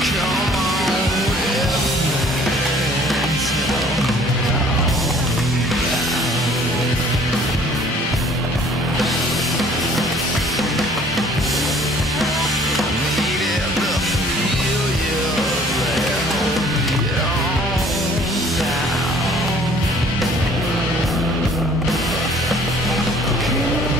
kill.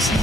French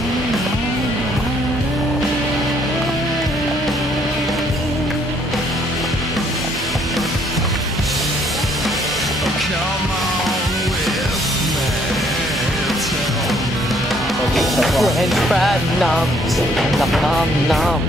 fried noms, nom nom nom.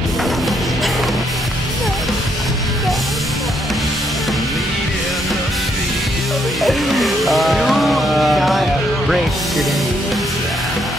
uh, God. Break your day.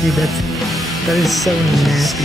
Dude, that's that is so nasty.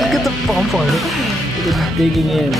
Look at the bump on it. It's digging in.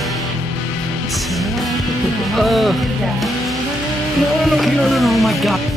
Oh. No, no, no, no, no, no,